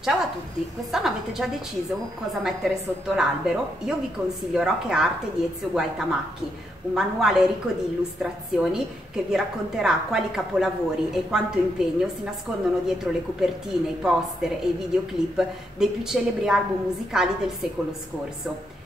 Ciao a tutti, quest'anno avete già deciso cosa mettere sotto l'albero? Io vi consiglio Roche Arte di Ezio Guaitamacchi, un manuale ricco di illustrazioni che vi racconterà quali capolavori e quanto impegno si nascondono dietro le copertine, i poster e i videoclip dei più celebri album musicali del secolo scorso.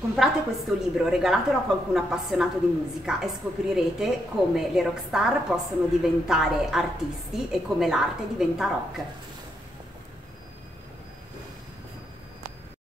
Comprate questo libro, regalatelo a qualcuno appassionato di musica e scoprirete come le rockstar possono diventare artisti e come l'arte diventa rock.